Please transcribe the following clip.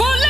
full